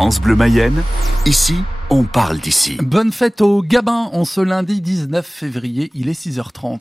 France Bleu Mayenne, ici, on parle d'ici. Bonne fête au Gabin en ce lundi 19 février, il est 6h30.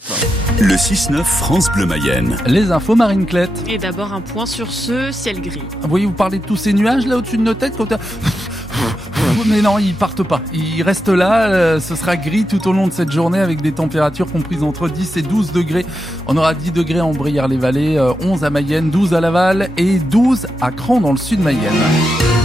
Le 6-9 France Bleu Mayenne. Les infos Marine Clette. Et d'abord un point sur ce ciel gris. Vous voyez, vous parlez de tous ces nuages là au-dessus de nos têtes quand mais non, ils partent pas. Ils restent là. Euh, ce sera gris tout au long de cette journée avec des températures comprises entre 10 et 12 degrés. On aura 10 degrés en Brière-les-Vallées, 11 euh, à Mayenne, 12 à Laval et 12 à Cran dans le sud Mayenne.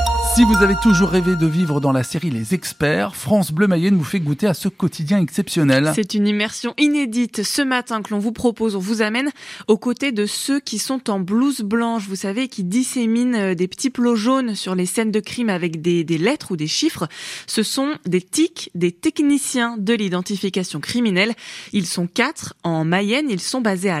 Si vous avez toujours rêvé de vivre dans la série Les Experts, France Bleu Mayenne vous fait goûter à ce quotidien exceptionnel. C'est une immersion inédite ce matin que l'on vous propose. On vous amène aux côtés de ceux qui sont en blouse blanche, vous savez, qui disséminent euh, des petits plots jaunes sur les scènes de crime avec des, lettres ou des chiffres. Ce sont des TIC, des techniciens de l'identification criminelle. Ils sont quatre en Mayenne. Ils sont basés à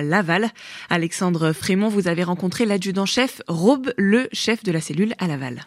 Laval. Alexandre Frémont, vous avez rencontré l'adjudant-chef Robe, le chef de la cellule à Laval.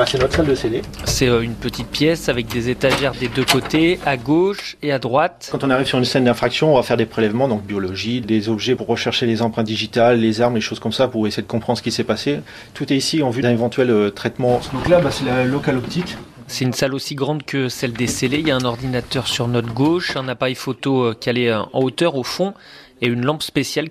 Ah, c'est notre salle de scellé. C'est euh, une petite pièce avec des étagères des deux côtés, à gauche et à droite. Quand on arrive sur une scène d'infraction, on va faire des prélèvements, donc biologie, des objets pour rechercher les empreintes digitales, les armes, les choses comme ça, pour essayer de comprendre ce qui s'est passé. Tout est ici en vue d'un éventuel euh, traitement. Donc là, bah, c'est la locale optique. C'est une salle aussi grande que celle des scellés. Il y a un ordinateur sur notre gauche, un appareil photo euh, calé en hauteur au fond et une lampe spéciale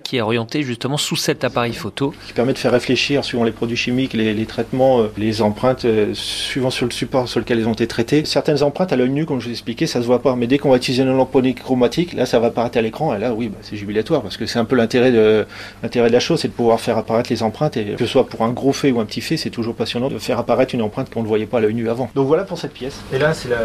qui est orientée justement sous cet appareil photo. Qui permet de faire réfléchir suivant les produits chimiques, les, traitements, euh, les empreintes, euh, suivant sur le support sur lequel elles ont été traitées. Certaines empreintes à l'œil nu, comme je vous expliqué, ça se voit pas. Mais dès qu'on va utiliser une lampe chromatique, là ça va apparaître à l'écran et là oui, bah, c'est jubilatoire parce que c'est un peu l'intérêt de, l'intérêt de la chose, c'est de pouvoir faire apparaître les empreintes et que ce soit pour un gros fait ou un petit fait, c'est toujours passionnant de faire apparaître une empreinte qu'on ne voyait pas à l'œil nu avant. Donc voilà pour cette pièce. Et là c'est la,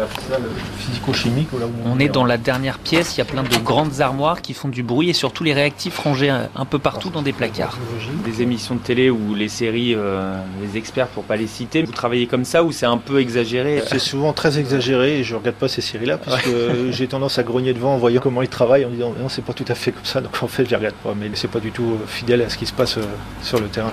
le physico-chimique. On, on est dans la dernière pièce, il y a plein de grandes armoires qui font du bruit et surtout les réactifs rangés un peu partout dans des placards. Des émissions de télé ou les séries, euh, les experts pour pas les citer, vous travaillez comme ça ou c'est un peu exagéré? C'est souvent très exagéré et je regarde pas ces séries-là parce que j'ai tendance à grogner devant en voyant comment ils travaillent en disant non c'est pas tout à fait comme ça. Donc en fait je les regarde pas. Mais c'est pas du tout fidèle à ce qui se passe euh, sur le terrain.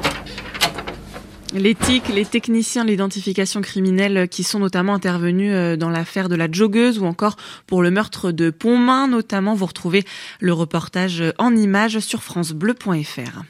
L'éthique, les techniciens de l'identification criminelle qui sont notamment intervenus euh, dans l'affaire de la joggeuse ou encore pour le meurtre de Pontmain notamment. Vous retrouvez le reportage en images sur francebleu.fr.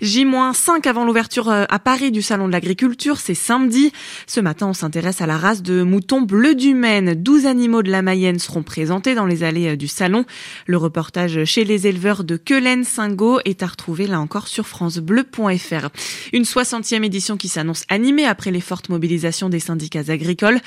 J-5 avant l'ouverture euh, à Paris du Salon de l'Agriculture, c'est samedi. Ce matin, on s'intéresse à la race de moutons bleu du Maine. 12 animaux de la Mayenne seront présentés dans les allées euh, du Salon. Le reportage chez les éleveurs de Quelen-Singo est à retrouver là encore sur francebleu.fr. Une 60e édition qui s'annonce animée après les fortes mobilisations des syndicats agricoles.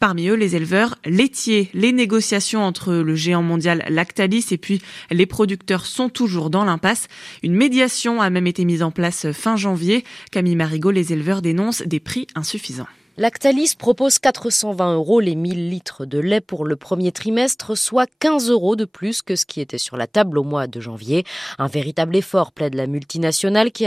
Parmi eux, les éleveurs laitiers. Les négociations entre le géant mondial Lactalis et puis les producteurs sont toujours dans l'impasse. Une médiation a même été mise en place fin janvier. Camille Marigot, les éleveurs dénoncent des prix insuffisants. Lactalis propose 420 euros les 1000 litres de lait pour le premier trimestre, soit 15 euros de plus que ce qui était sur la table au mois de janvier. Un véritable effort plaide la multinationale qui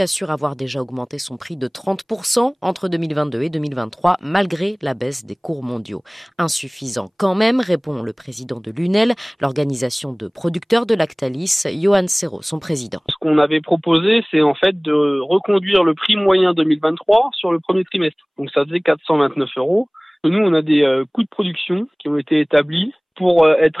assure avoir déjà augmenté son prix de 30% entre 2022 et 2023, malgré la baisse des cours mondiaux. Insuffisant quand même, répond le président de l'UNEL, l'organisation de producteurs de Lactalis, Johan Serrault, son président. Ce qu'on avait proposé, c'est en fait de reconduire le prix moyen 2023 sur le premier trimestre. Donc ça faisait 400 euros. Nous, on a des euh, coûts de production qui ont été établis pour euh, être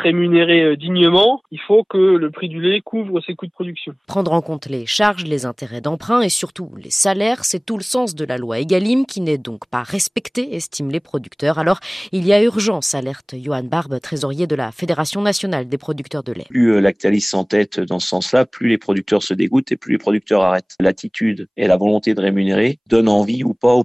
rémunéré euh, dignement, il faut que le prix du lait couvre ses coûts de production. Prendre en compte les charges, les intérêts d'emprunt et surtout les salaires, c'est tout le sens de la loi Egalim qui n'est donc pas respectée, estiment les producteurs. Alors, il y a urgence, alerte Johan Barbe, trésorier de la Fédération nationale des producteurs de lait. Plus Lactalis s'entête dans ce sens-là, plus les producteurs se dégoûtent et plus les producteurs arrêtent. L'attitude et la volonté de rémunérer donnent envie ou pas aux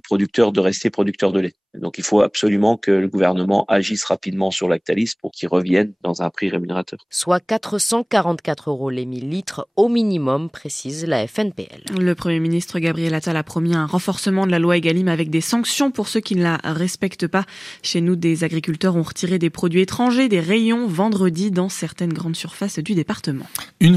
producteurs de rester producteurs de lait. Donc il faut absolument que le gouvernement agisse rapidement sur Lactalis pour qu'il revienne dans un prix rémunérateur. Soit 444 euros les 1000 litres au minimum, précise la FNPL. Le Premier ministre Gabriel Attal a promis un renforcement de la loi Egalim avec des sanctions pour ceux qui ne la respectent pas. Chez nous, des agriculteurs ont retiré des produits étrangers des rayons vendredi dans certaines grandes surfaces du département. Une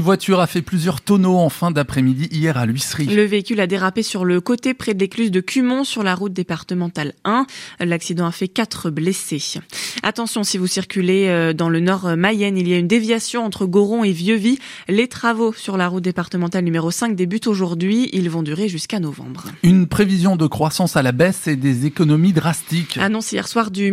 voiture a fait plusieurs tonneaux en fin d'après-midi hier à l'huisserie. Le véhicule a dérapé sur le côté près de l'écluse de Cumont sur la route départementale 1. L'accident a fait quatre blessés. Attention si vous circulez euh, dans le nord Mayenne, il y a une déviation entre Goron et Vieux-Vie. Les travaux sur la route départementale numéro 5 débutent aujourd'hui. Ils vont durer jusqu'à novembre. Une prévision de croissance à la baisse et des économies drastiques. Annonce hier soir du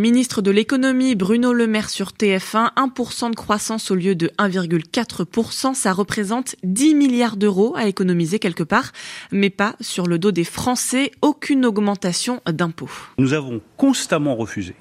ministre de l'économie Bruno Le Maire sur TF1. 1% de croissance au lieu de 1,4%. Ça représente 10 milliards d'euros à économiser quelque part, mais pas sur le dos des Français. Aucune augmentation d'impôts. Nous avons constamment refusé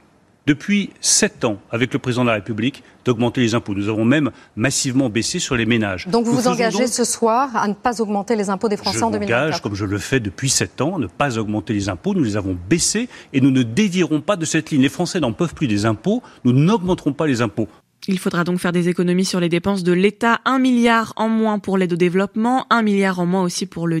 depuis sept ans avec le président de la République d'augmenter les impôts. Nous avons même massivement baissé sur les ménages. Donc vous vous engagez ce soir à ne pas augmenter les impôts des Français en 2024 Je m'engage, comme je le fais depuis sept ans, à ne pas augmenter les impôts. Nous les avons baissés et nous ne dévierons pas de cette ligne. Les Français n'en peuvent plus des impôts. Nous n'augmenterons pas les impôts. Il faudra donc faire des économies sur les dépenses de l'État. Un milliard en moins pour l'aide au développement, un milliard en moins aussi pour le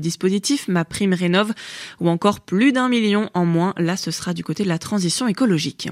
dispositif Ma Prime Rénov, ou encore plus d'un million en moins. Là, ce sera du côté de la transition écologique.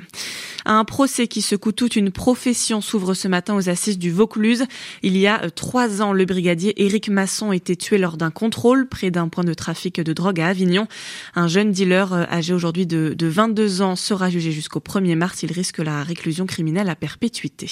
Un procès qui secoue toute une profession s'ouvre ce matin aux assises du Vaucluse. Il y a trois ans, le brigadier Éric Masson était tué lors d'un contrôle près d'un point de trafic de drogue à Avignon. Un jeune dealer euh, âgé aujourd'hui de 22 ans sera jugé jusqu'au 1er mars. Il risque la réclusion criminelle à perpétuité.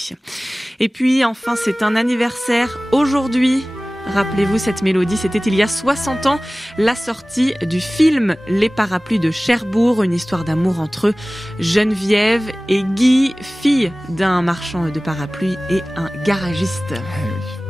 Et puis enfin, c'est un anniversaire aujourd'hui. Rappelez-vous cette mélodie, c'était il y a 60 ans, la sortie du film Les parapluies de Cherbourg, une histoire d'amour entre Geneviève et Guy, fille d'un marchand de parapluies et un garagiste. Eh